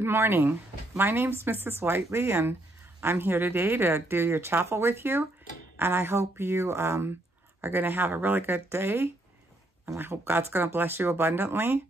Good morning. My name's Mrs. Whiteley and I'm here today to do your chapel with you. And I hope you um, are going to have a really good day. And I hope God's going to bless you abundantly.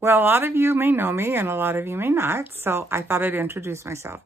Well, a lot of you may know me and a lot of you may not. So I thought I'd introduce myself.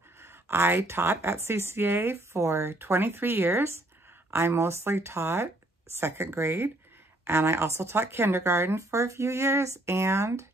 I taught at CCA for 23 years. I mostly taught second grade. And I also taught kindergarten for a few years. And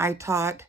I taught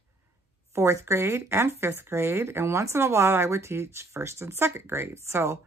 fourth grade and fifth grade. And once in a while, I would teach first and second grade. So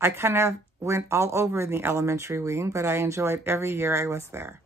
I kind of went all over in the elementary wing, but I enjoyed every year I was there.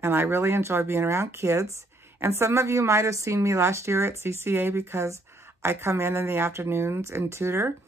And I really enjoy being around kids. And some of you might have seen me last year at CCA because I come in in the afternoons and tutor.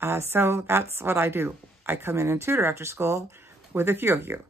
Uh, so that's what I do. I come in and tutor after school with a few of you.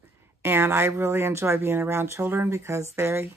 And I really enjoy being around children because they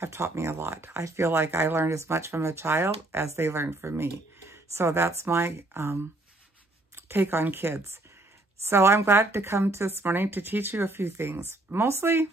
have taught me a lot. I feel like I learned as much from a child as they learned from me. So that's my um, take on kids. So I'm glad to come to this morning to teach you a few things. Mostly,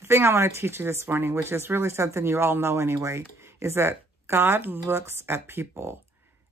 the thing I want to teach you this morning, which is really something you all know anyway, is that God looks at people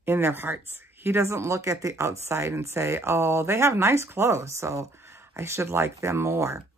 in their hearts. He doesn't look at the outside and say, oh, they have nice clothes, so I should like them more.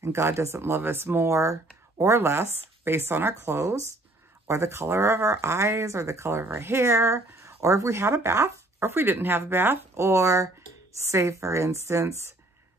And God doesn't love us more or less based on our clothes or the color of our eyes or the color of our hair or if we had a bath or if we didn't have a bath or say, for instance,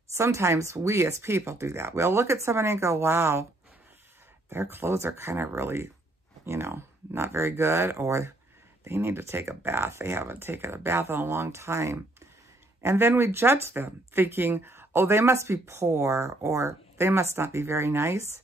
sometimes we as people do that. We'll look at somebody and go, wow, their clothes are kind of really, you know, not very good or they need to take a bath. They haven't taken a bath in a long time. And then we judge them thinking, oh, they must be poor or they must not be very nice.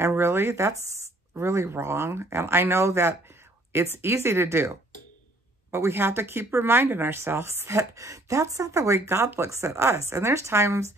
And really, that's really wrong. And I know that it's easy to do, but we have to keep reminding ourselves that that's not the way God looks at us. And there's times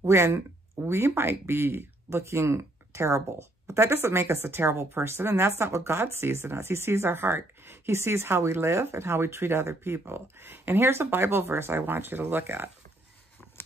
when we might be looking terrible, but that doesn't make us a terrible person. And that's not what God sees in us. He sees our heart. He sees how we live and how we treat other people. And here's a Bible verse I want you to look at.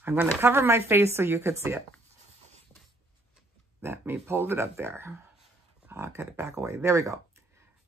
I'm going to cover my face so you could see it. Let me pull it up there. I'll cut it back away. There we go.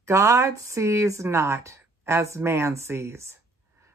God sees not as man sees.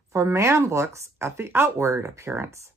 For man looks at the outward appearance,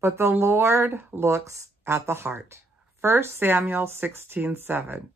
but the Lord looks at the heart. 1 Samuel 16, 7.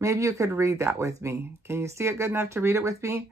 Maybe you could read that with me. Can you see it good enough to read it with me?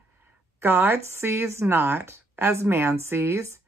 God sees not as man sees,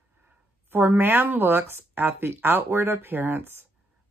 for man looks at the outward appearance,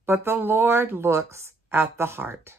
but the Lord looks at the heart.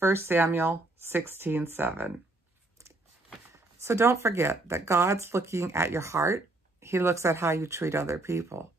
1 Samuel 16, 7. So don't forget that God's looking at your heart. He looks at how you treat other people.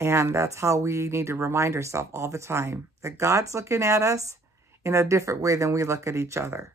And that's how we need to remind ourselves all the time that God's looking at us in a different way than we look at each other.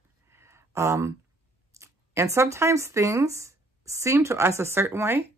Um, and sometimes things seem to us a certain way,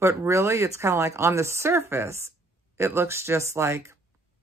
but really it's kind of like on the surface, it looks just like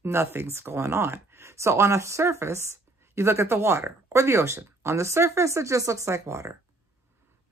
nothing's going on. So on a surface, you look at the water or the ocean. On the surface, it just looks like water.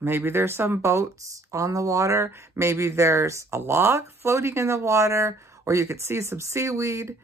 Maybe there's some boats on the water. Maybe there's a log floating in the water, or you could see some seaweed.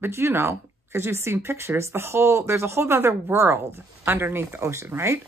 But you know, because you've seen pictures, the whole there's a whole other world underneath the ocean, right?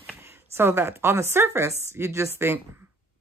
So that on the surface, you just think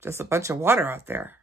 just a bunch of water out there.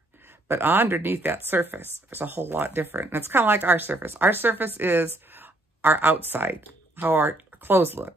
But underneath that surface, there's a whole lot different. And it's kind of like our surface. Our surface is our outside, how our clothes look,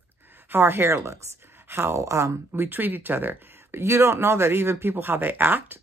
how our hair looks, how um, we treat each other. But you don't know that even people, how they act,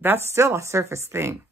that's still a surface thing.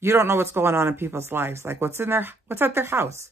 You don't know what's going on in people's lives, like what's in their, what's at their house.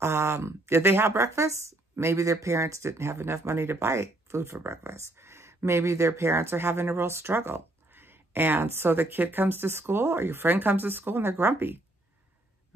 Um, did they have breakfast? Maybe their parents didn't have enough money to buy food for breakfast. Maybe their parents are having a real struggle. And so the kid comes to school or your friend comes to school and they're grumpy.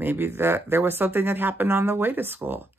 Maybe the, there was something that happened on the way to school.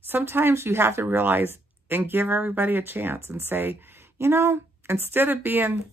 Sometimes you have to realize and give everybody a chance and say, you know, instead of being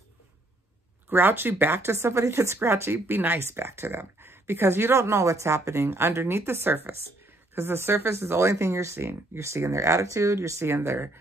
grouchy back to somebody that's grouchy, be nice back to them. Because you don't know what's happening underneath the surface. Because the surface is the only thing you're seeing. You're seeing their attitude, you're seeing their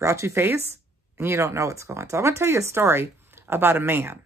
grouchy face, and you don't know what's going on. So I'm going to tell you a story about a man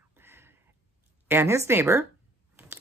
and his neighbor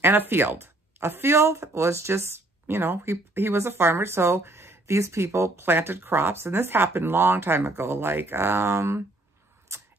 and a field a field was just, you know, he, he was a farmer. So these people planted crops. And this happened long time ago, like um,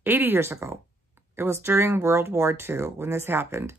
80 years ago. It was during World War II when this happened.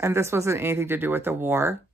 And this wasn't anything to do with the war.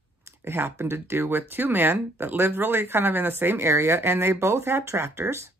It happened to do with two men that lived really kind of in the same area, and they both had tractors,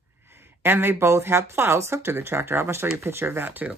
and they both had plows hooked to the tractor. I'm going to show you a picture of that too.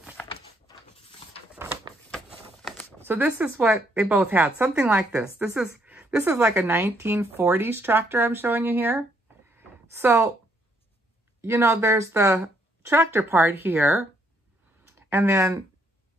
So this is what they both had, something like this. This is this is like a 1940s tractor I'm showing you here. So, you know, there's the tractor part here, and then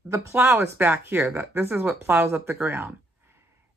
the plow is back here. That This is what plows up the ground.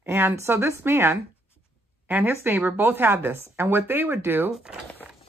And so this man and his neighbor both had this. And what they would do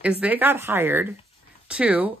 is they got hired to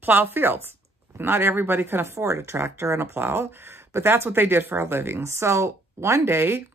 plow fields. Not everybody can afford a tractor and a plow. But that's what they did for a living. So one day,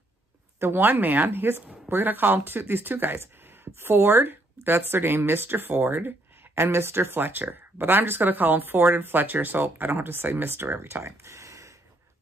the one man, his, we're going to call him two, these two guys, Ford, that's their name, Mr. Ford, and Mr. Fletcher. But I'm just going to call them Ford and Fletcher so I don't have to say Mr. every time.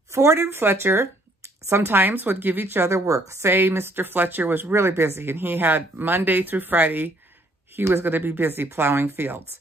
Ford and Fletcher sometimes would give each other work. Say Mr. Fletcher was really busy and he had Monday through Friday, he was going to be busy plowing fields.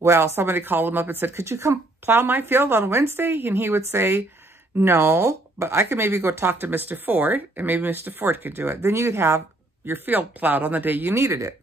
Well, somebody called him up and said, could you come plow my field on Wednesday? And he would say, no, but I could maybe go talk to Mr. Ford, and maybe Mr. Ford could do it. Then you could have your field plowed on the day you needed it.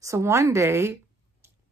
So one day,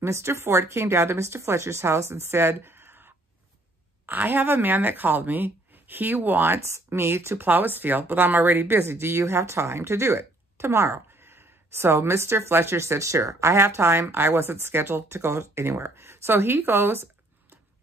Mr. Ford came down to Mr. Fletcher's house and said, I have a man that called me. He wants me to plow his field, but I'm already busy. Do you have time to do it tomorrow? So Mr. Fletcher said, sure, I have time. I wasn't scheduled to go anywhere. So he goes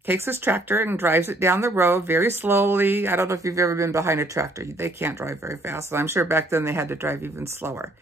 takes his tractor and drives it down the road very slowly. I don't know if you've ever been behind a tractor. They can't drive very fast. And I'm sure back then they had to drive even slower.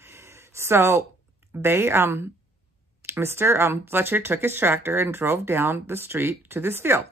So they, um, Mr. Um, Fletcher took his tractor and drove down the street to this field.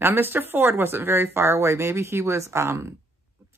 Now, Mr. Ford wasn't very far away. Maybe he was um,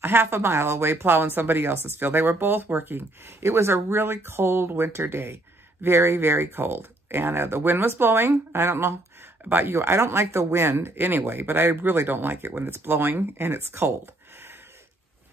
a half a mile away plowing somebody else's field. They were both working. It was a really cold winter day. Very, very cold. And uh, the wind was blowing. I don't know about you. I don't like the wind anyway, but I really don't like it when it's blowing and it's cold.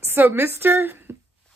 So Mr.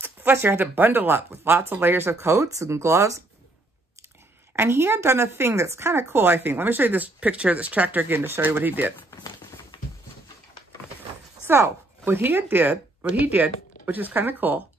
Fletcher had to bundle up with lots of layers of coats and gloves. And he had done a thing that's kind of cool, I think. Let me show you this picture of this tractor again to show you what he did. So what he had did, what he did, which is kind of cool,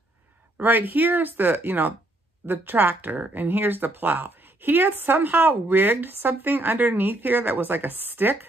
right here's the, you know, the tractor and here's the plow. He had somehow rigged something underneath here that was like a stick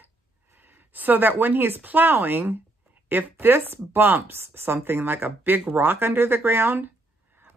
so that when he's plowing, if this bumps something like a big rock under the ground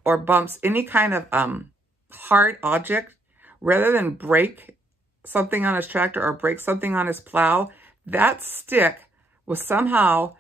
or bumps any kind of um, hard object, rather than break something on his tractor or break something on his plow, that stick was somehow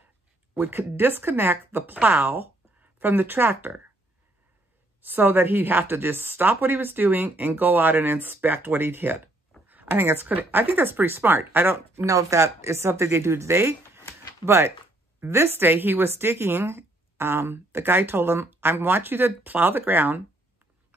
would disconnect the plow from the tractor so that he'd have to just stop what he was doing and go out and inspect what he'd hit. I think that's pretty, I think that's pretty smart. I don't know if that is something they do today, but this day he was digging. Um, the guy told him, I want you to plow the ground.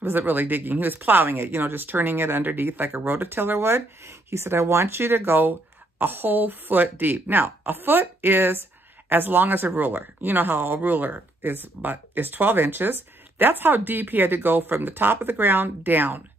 Wasn't really digging. He was plowing it, you know, just turning it underneath like a rototiller would. He said, I want you to go a whole foot deep. Now, a foot is as long as a ruler. You know how a ruler is, but is 12 inches. That's how deep he had to go from the top of the ground down.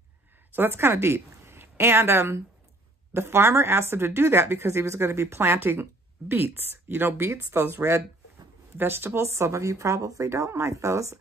So that's kind of deep. And um, the farmer asked him to do that because he was going to be planting beets. You know, beets, those red vegetables. Some of you probably don't like those.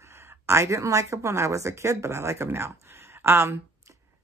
I didn't like them when I was a kid, but I like them now. Um,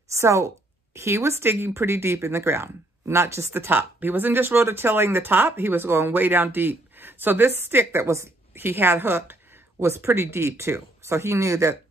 so he was digging pretty deep in the ground, not just the top. He wasn't just rototilling the top. He was going way down deep. So this stick that was he had hooked was pretty deep too. So he knew that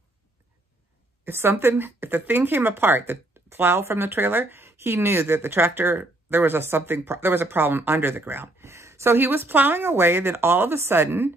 if something, if the thing came apart, the plow from the trailer, he knew that the tractor, there was a something, there was a problem under the ground. So he was plowing away, then all of a sudden,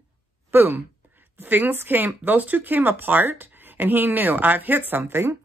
boom, things came, those two came apart, and he knew I've hit something,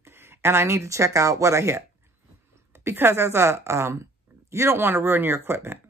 and I need to check out what I hit. Because as a, um, you don't want to ruin your equipment.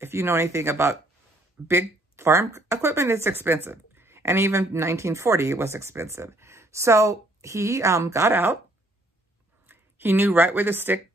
If you know anything about big farm equipment, it's expensive. And even 1940, it was expensive. So he um, got out. He knew right where the stick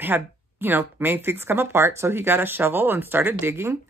had, you know, made things come apart. So he got a shovel and started digging.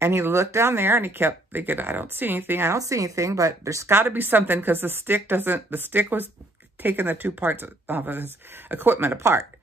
And he looked down there and he kept thinking, I don't see anything. I don't see anything. But there's got to be something because the stick doesn't, the stick was taking the two parts of his equipment apart.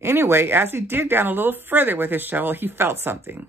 Anyway, as he digged down a little further with his shovel, he felt something.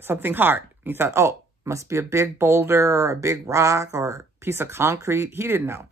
something hard. He thought, oh, must be a big boulder or a big rock or piece of concrete. He didn't know.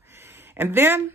And then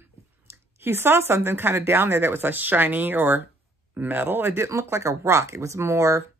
he saw something kind of down there that was a shiny or metal. It didn't look like a rock. It was more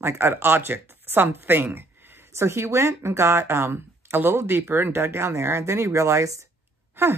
like an object, something. So he went and got um, a little deeper and dug down there. And then he realized, huh,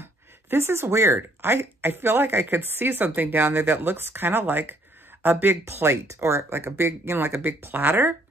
this is weird. I, I feel like I could see something down there that looks kind of like a big plate or like a big, you know, like a big platter.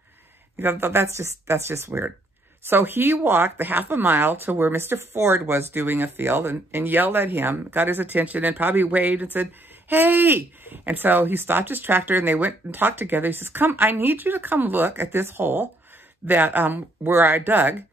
That's just, that's just weird. So he walked the half a mile to where Mr. Ford was doing a field and, and yelled at him, got his attention and probably waved and said, hey. And so he stopped his tractor and they went and talked together. He says, come, I need you to come look at this hole that, um, where I dug.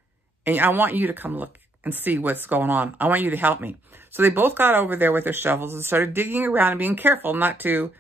And I want you to come look and see what's going on. I want you to help me. So they both got over there with their shovels and started digging around and being careful not to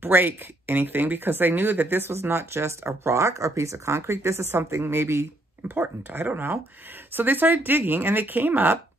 break anything because they knew that this was not just a rock or piece of concrete. This is something maybe important. I don't know. So they started digging and they came up.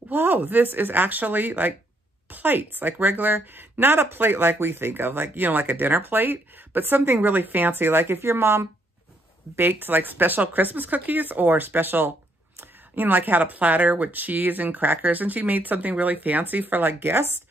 Whoa, this is actually like plates, like regular, not a plate like we think of, like, you know, like a dinner plate, but something really fancy. Like if your mom baked like special Christmas cookies or special you know, like had a platter with cheese and crackers and she made something really fancy for like guests,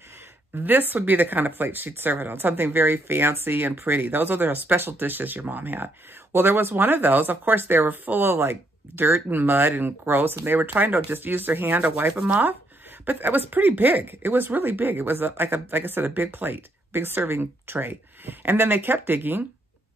this would be the kind of plate she'd serve it on, something very fancy and pretty. Those are the special dishes your mom had. Well, there was one of those. Of course, they were full of like dirt and mud and gross, and they were trying to just use their hand to wipe them off. But it was pretty big. It was really big. It was a, like a, like I said, a big plate, big serving tray. And then they kept digging.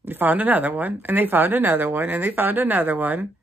They found another one, and they found another one, and they found another one.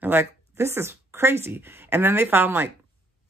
They're like, this is crazy. And then they found like,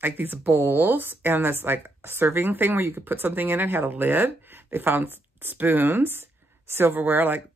like these bowls and this like serving thing where you could put something in it, had a lid. They found spoons, silverware, like,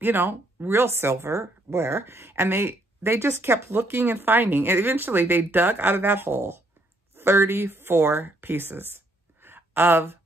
you know, real silverware. And they, they just kept looking and finding. And eventually they dug out of that hole 34 pieces of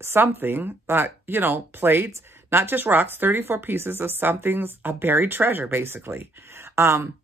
something that, you know, plates, not just rocks, 34 pieces of something's a buried treasure, basically. Um,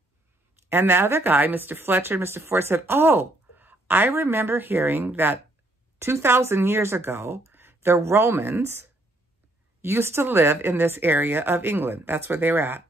and the other guy, Mr. Fletcher, Mr. Ford said, oh, I remember hearing that 2,000 years ago, the Romans used to live in this area of England. That's where they were at.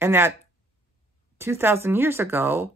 And that 2,000 years ago,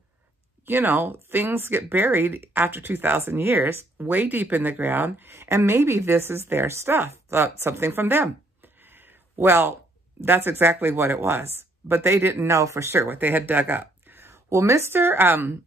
you know, things get buried after 2,000 years, way deep in the ground, and maybe this is their stuff, something from them. Well, that's exactly what it was, but they didn't know for sure what they had dug up. Well, Mr. Um,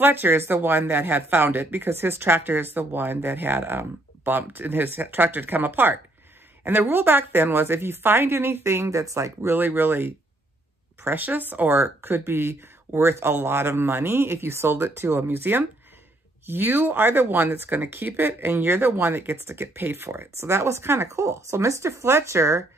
Fletcher is the one that had found it because his tractor is the one that had um, bumped and his tractor had come apart. And the rule back then was if you find anything that's like really, really precious or could be worth a lot of money if you sold it to a museum, you are the one that's going to keep it and you're the one that gets to get paid for it. So that was kind of cool. So Mr. Fletcher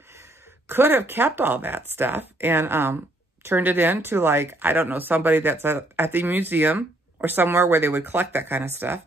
could have kept all that stuff and um, turned it in to like, I don't know, somebody that's at the museum or somewhere where they would collect that kind of stuff.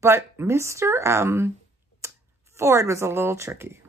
But Mr. Um, Ford was a little tricky.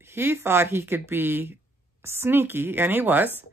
He thought he could be sneaky, and he was.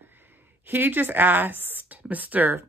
He just asked Mr.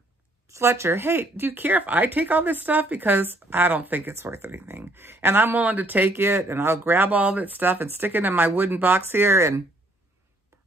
Fletcher, hey, do you care if I take all this stuff? Because I don't think it's worth anything. And I'm willing to take it, and I'll grab all that stuff and stick it in my wooden box here, and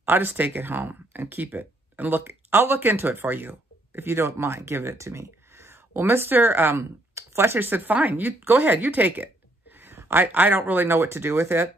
I'll just take it home and keep it and look. I'll look into it for you if you don't mind giving it to me. Well, Mr. Um, Fletcher said, fine, you go ahead, you take it. I, I don't really know what to do with it,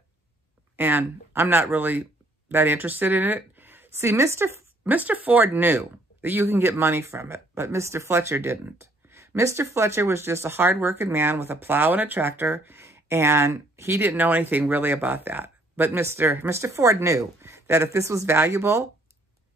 and I'm not really that interested in it. See, Mr. Mr. Ford knew that you can get money from it, but Mr. Fletcher didn't. Mr. Fletcher was just a hardworking man with a plow and a tractor, and he didn't know anything really about that. But Mr. Mr. Ford knew that if this was valuable,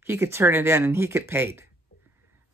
he could turn it in and he could paid.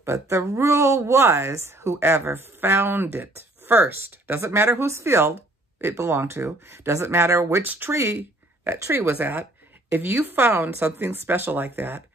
But the rule was whoever found it first, doesn't matter whose field it belonged to, doesn't matter which tree that tree was at, if you found something special like that,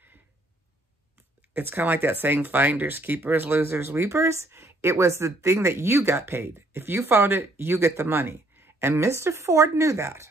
it's kind of like that saying, finders, keepers, losers, weepers. It was the thing that you got paid. If you found it, you get the money. And Mr. Ford knew that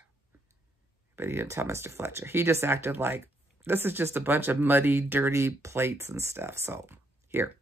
but he didn't tell Mr. Fletcher. He just acted like, this is just a bunch of muddy, dirty plates and stuff. So here,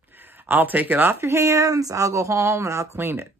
I'll take it off your hands. I'll go home and I'll clean it.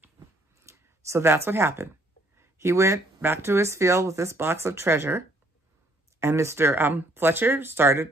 So that's what happened. He went back to his field with this box of treasure. And Mr. Um, Fletcher started,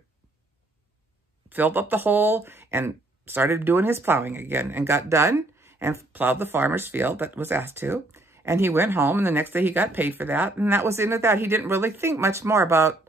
filled up the hole and started doing his plowing again and got done and plowed the farmer's field that was asked to. And he went home and the next day he got paid for that. And that was the end of that. He didn't really think much more about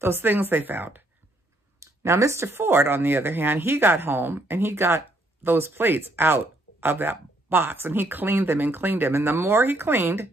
those things they found. Now, Mr. Ford, on the other hand, he got home and he got those plates out of that box and he cleaned them and cleaned them. And the more he cleaned,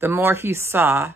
the more he saw,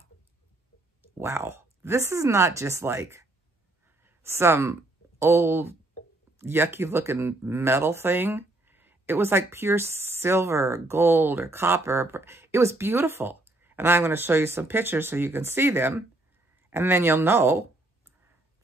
wow, this is not just like some old yucky looking metal thing. It was like pure silver, gold, or copper. It was beautiful. And I'm going to show you some pictures so you can see them. And then you'll know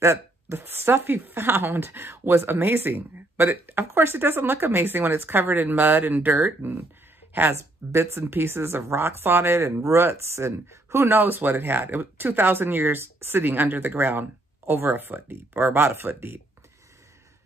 that the stuff he found was amazing. But it, of course, it doesn't look amazing when it's covered in mud and dirt and has bits and pieces of rocks on it and roots and who knows what it had. It was 2,000 years sitting under the ground over a foot deep or about a foot deep.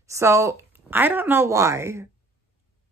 So I don't know why,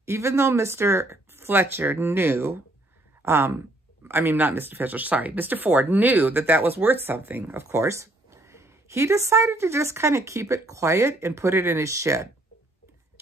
even though Mr. Fletcher knew, um, I mean, not Mr. Fletcher, sorry, Mr. Ford knew that that was worth something, of course, he decided to just kind of keep it quiet and put it in his shed.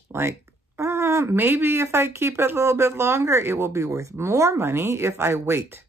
Like, uh, maybe if I keep it a little bit longer, it will be worth more money if I wait.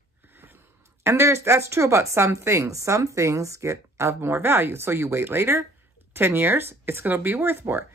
And there's that's true about some things. Some things get of more value. So you wait later, 10 years, it's going to be worth more.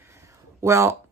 Well,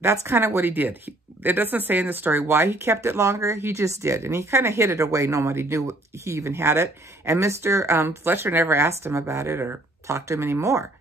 that's kind of what he did. He, it doesn't say in the story why he kept it longer. He just did. And he kind of hid it away. Nobody knew he even had it. And Mr. Um, Fletcher never asked him about it or talk to him anymore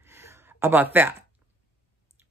about that.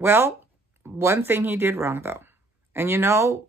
Well, one thing he did wrong, though. And you know,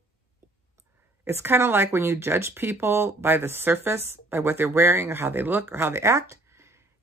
it's kind of like when you judge people by the surface, by what they're wearing or how they look or how they act,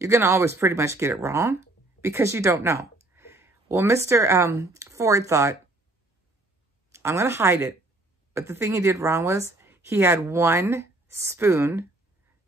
you're going to always pretty much get it wrong because you don't know. Well, Mr. Um, Ford thought, I'm going to hide it. But the thing he did wrong was he had one spoon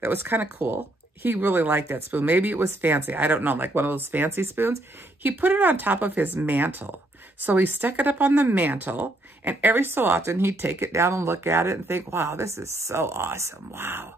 that was kind of cool he really liked that spoon. Maybe it was fancy. I don't know, like one of those fancy spoons. He put it on top of his mantle. So he stuck it up on the mantle, and every so often he'd take it down and look at it and think, wow, this is so awesome. Wow.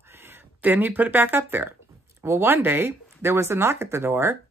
Then he'd put it back up there. Well, one day there was a knock at the door,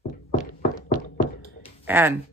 and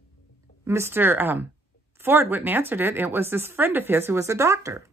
Mr. Um, Ford went and answered it. It was this friend of his who was a doctor.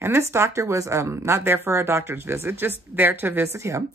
And this doctor was um, not there for a doctor's visit, just there to visit him.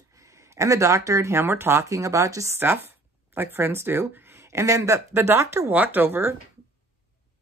And the doctor and him were talking about just stuff like friends do. And then the, the doctor walked over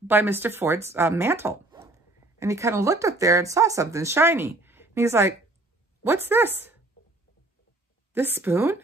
by Mr. Ford's uh, mantle. And he kind of looked up there and saw something shiny. And he's like, what's this? This spoon?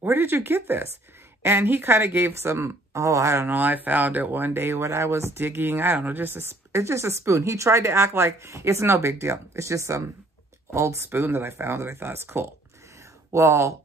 Where did you get this? And he kind of gave some, oh, I don't know. I found it one day when I was digging. I don't know, just a, it's just a spoon. He tried to act like it's no big deal. It's just some old spoon that I found that I thought was cool. Well,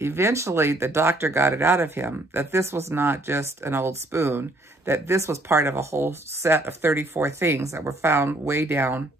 eventually the doctor got it out of him that this was not just an old spoon, that this was part of a whole set of 34 things that were found way down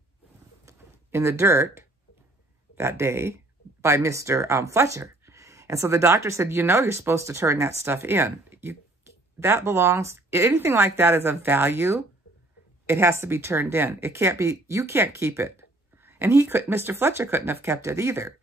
in the dirt that day by Mr. Um, Fletcher. And so the doctor said, you know, you're supposed to turn that stuff in. You, that belongs, anything like that is of value. It has to be turned in. It can't be, you can't keep it. And he could, Mr. Fletcher couldn't have kept it either.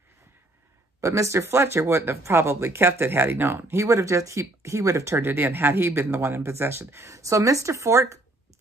But Mr. Fletcher wouldn't have probably kept it had he known. He would have just, he, he would have turned it in had he been the one in possession. So Mr. Ford,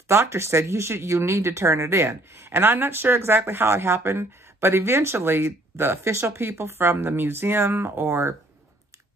doctor said, you should, you need to turn it in. And I'm not sure exactly how it happened, but eventually the official people from the museum or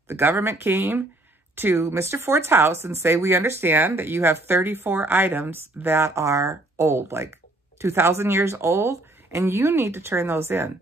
the government came to Mr. Ford's house and say, we understand that you have 34 items that are old, like 2,000 years old, and you need to turn those in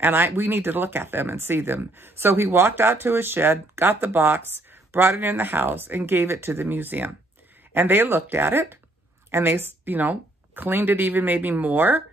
and I we need to look at them and see them. So he walked out to his shed, got the box, brought it in the house, and gave it to the museum. And they looked at it, and they, you know, cleaned it even maybe more.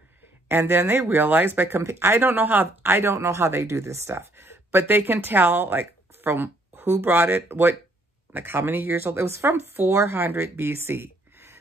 And then they realized by comp I don't know how I don't know how they do this stuff, but they can tell like from who brought it, what, like how many years old. It was from 400 BC.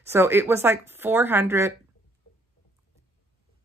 So it was like 400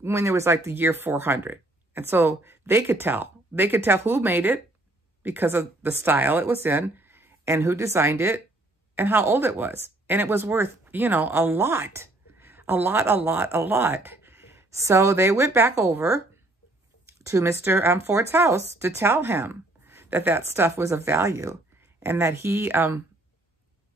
when it was like the year 400. And so they could tell. They could tell who made it because of the style it was in and who designed it and how old it was. And it was worth, you know, a lot, a lot, a lot, a lot. So they went back over to Mr. Um, Ford's house to tell him that that stuff was of value and that he um,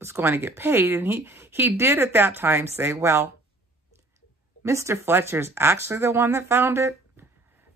was going to get paid. And he, he did at that time say, well, Mr. Fletcher's actually the one that found it,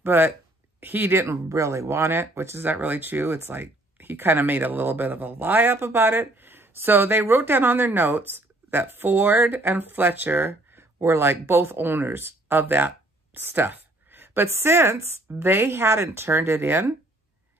but he didn't really want it, which is not really true. It's like he kind of made a little bit of a lie up about it. So they wrote down on their notes that Ford and Fletcher were like both owners of that stuff. But since they hadn't turned it in,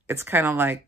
it's kind of like,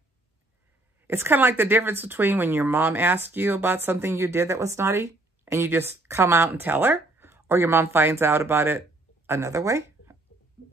it's kind of like the difference between when your mom asks you about something you did that was naughty and you just come out and tell her, or your mom finds out about it another way.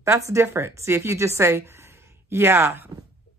That's different. See, if you just say, yeah,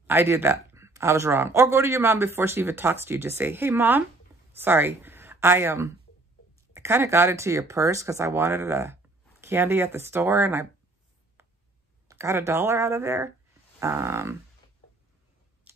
I did that. I was wrong. Or go to your mom before she even talks to you. Just say, hey, mom, sorry. I um, I kind of got into your purse because I wanted a candy at the store and I got a dollar out of there. Um,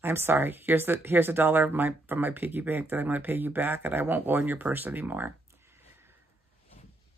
I'm sorry. Here's the here's a dollar of my from my piggy bank that I'm going to pay you back, and I won't go in your purse anymore.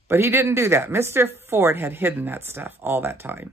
But he didn't do that. Mr. Ford had hidden that stuff all that time.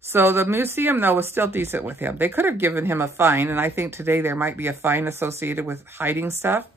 So the museum, though, was still decent with him. They could have given him a fine, and I think today there might be a fine associated with hiding stuff.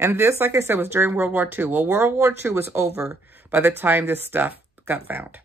And this, like I said, was during World War II. Well, World War II was over by the time this stuff got found.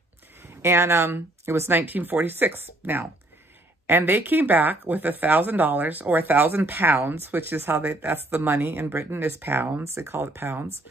And um, it was 1946 now. And they came back with a thousand dollars or a thousand pounds, which is how they, that's the money in Britain is pounds. They call it pounds.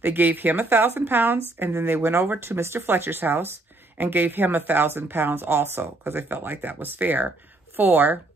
They gave him a thousand pounds and then they went over to Mr. Fletcher's house and gave him a thousand pounds also because they felt like that was fair for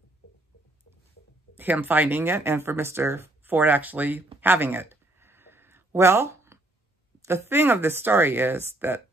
him finding it and for Mr. Ford actually having it. Well, the thing of this story is that,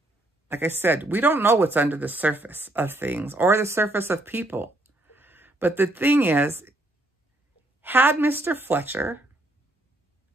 like I said, we don't know what's under the surface of things or the surface of people. But the thing is, had Mr. Fletcher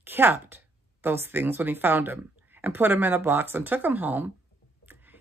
kept those things when he found them and put them in a box and took them home,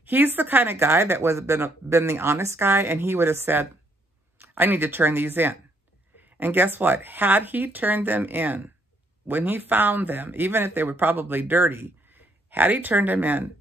he's the kind of guy that would have been, a, been the honest guy and he would have said, I need to turn these in. And guess what? Had he turned them in when he found them, even if they were probably dirty, had he turned them in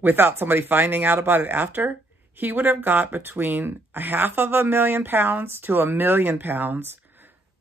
without somebody finding out about it after, he would have got between a half of a million pounds to a million pounds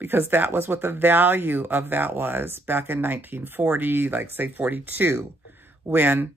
because that was what the value of that was back in 1940, like say 42, when,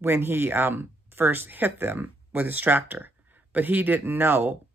when he um, first hit them with his tractor. But he didn't know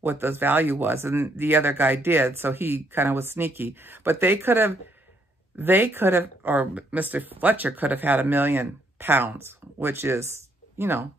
what the value was, and the other guy did, so he kind of was sneaky. But they could have, they could have, or Mr. Fletcher could have had a million pounds, which is, you know,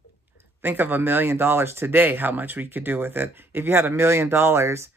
Think of a million dollars today, how much we could do with it. If you had a million dollars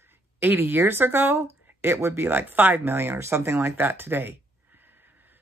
80 years ago, it would be like 5 million or something like that today.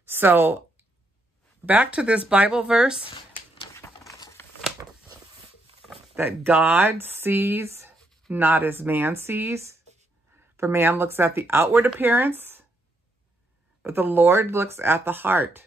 So back to this Bible verse that God sees not as man sees. For man looks at the outward appearance, but the Lord looks at the heart.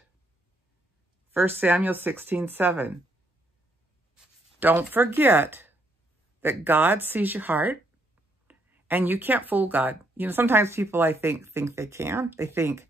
1 Samuel 16, 7. Don't forget that God sees your heart and you can't fool God. You know, sometimes people I think think they can. They think,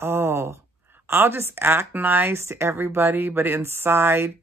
oh, I'll just act nice to everybody, but inside,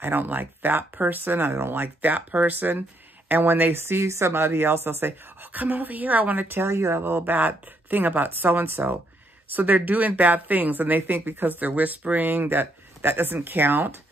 I don't like that person. I don't like that person. And when they see somebody else, they'll say, oh, come over here. I want to tell you a little bad thing about so-and-so. So they're doing bad things and they think because they're whispering that that doesn't count.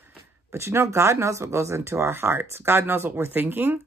But you know, God knows what goes into our hearts. God knows what we're thinking.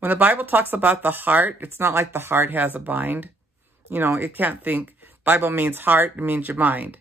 When the Bible talks about the heart, it's not like the heart has a mind. You know, it can't think. Bible means heart, it means your mind.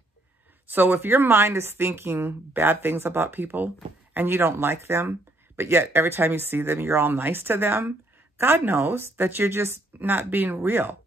So if your mind is thinking bad things about people and you don't like them, but yet every time you see them, you're all nice to them, God knows that you're just not being real.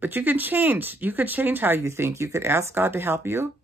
But you can change. You could change how you think. You could ask God to help you.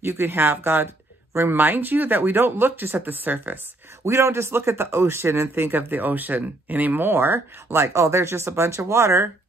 You could have God remind you that we don't look just at the surface. We don't just look at the ocean and think of the ocean anymore. Like, oh, there's just a bunch of water.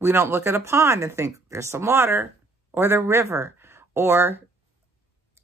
We don't look at a pond and think there's some water or the river. Or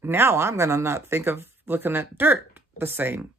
now I'm going to not think of looking at dirt the same.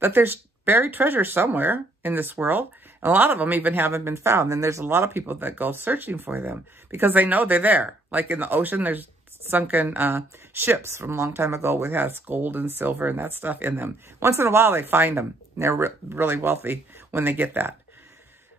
That there's buried treasure somewhere in this world. And A lot of them even haven't been found. And there's a lot of people that go searching for them because they know they're there. Like in the ocean, there's sunken uh, ships from a long time ago with has gold and silver and that stuff in them. Once in a while, they find them. And they're re really wealthy when they get that.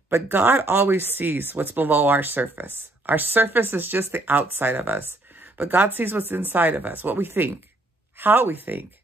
But God always sees what's below our surface. Our surface is just the outside of us. But God sees what's inside of us, what we think, how we think,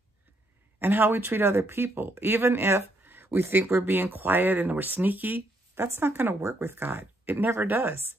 and how we treat other people. Even if we think we're being quiet and we're sneaky, that's not going to work with God. It never does.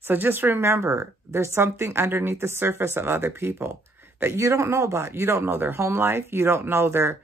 So just remember, there's something underneath the surface of other people that you don't know about. You don't know their home life. You don't know their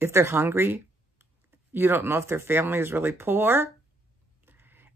if they're hungry. You don't know if their family is really poor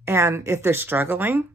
and if they're struggling.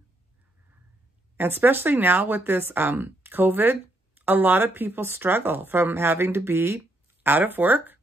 And especially now with this um, COVID, a lot of people struggle from having to be out of work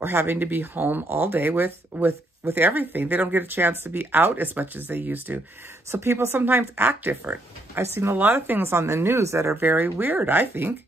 or having to be home all day with, with, with everything. They don't get a chance to be out as much as they used to. So people sometimes act different. I've seen a lot of things on the news that are very weird, I think,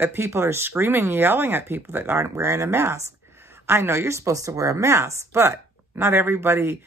that people are screaming, and yelling at people that aren't wearing a mask. I know you're supposed to wear a mask, but not everybody,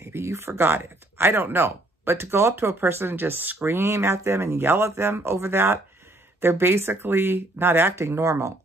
maybe you forgot it. I don't know. But to go up to a person and just scream at them and yell at them over that, they're basically not acting normal.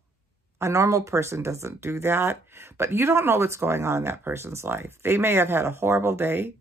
A normal person doesn't do that, but you don't know what's going on in that person's life. They may have had a horrible day.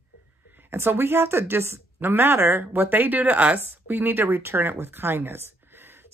And so we have to just, no matter what they do to us, we need to return it with kindness.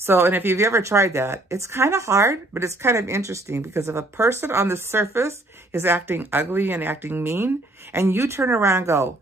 So, and if you've ever tried that, it's kind of hard, but it's kind of interesting because if a person on the surface is acting ugly and acting mean, and you turn around and go,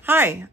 hi,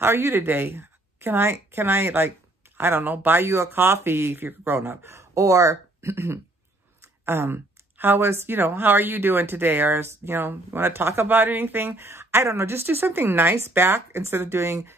how are you today? Can I, can I like, I don't know, buy you a coffee if you're grown up? Or, um, how was, you know, how are you doing today? Or, you know, want to talk about anything? I don't know. Just do something nice back instead of doing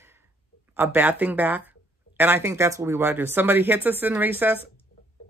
a bad thing back. And I think that's what we want to do. Somebody hits us in recess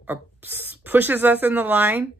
or pushes us in the line.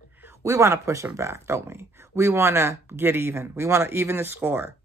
We want to push them back, don't we? We want to get even. We want to even the score.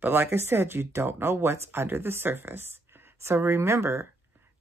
But like I said, you don't know what's under the surface. So remember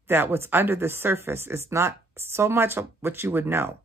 that what's under the surface is not so much what you would know.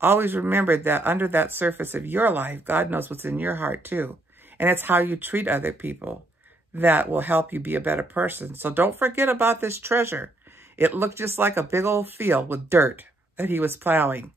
Always remember that under that surface of your life, God knows what's in your heart too. And it's how you treat other people that will help you be a better person. So don't forget about this treasure. It looked just like a big old field with dirt that he was plowing.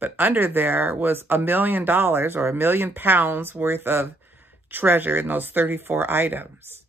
But under there was a million dollars or a million pounds worth of treasure in those 34 items.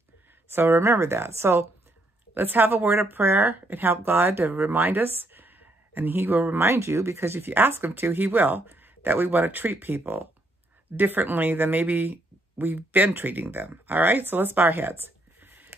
So remember that. So let's have a word of prayer and help God to remind us. And he will remind you, because if you ask him to, he will, that we want to treat people differently than maybe we've been treating them. All right, so let's bow our heads.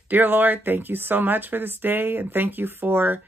Dear Lord, thank you so much for this day and thank you for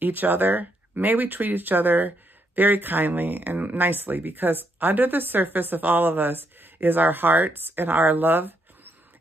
each other. May we treat each other very kindly and nicely because under the surface of all of us is our hearts and our love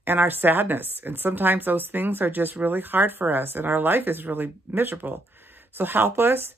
and our sadness. And sometimes those things are just really hard for us and our life is really miserable. So help us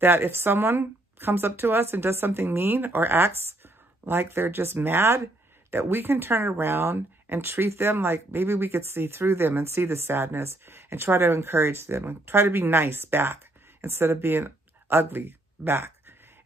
that if someone comes up to us and does something mean or acts like they're just mad, that we can turn around and treat them like maybe we could see through them and see the sadness and try to encourage them and try to be nice back instead of being ugly back.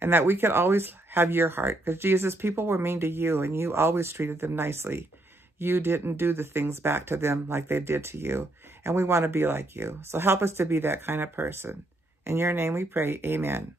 And that we can always have your heart because Jesus, people were mean to you and you always treated them nicely. You didn't do the things back to them like they did to you. And we want to be like you. So help us to be that kind of person. In your name we pray, amen.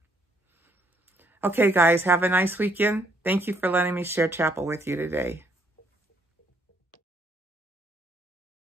Okay, guys, have a nice weekend. Thank you for letting me share chapel with you today.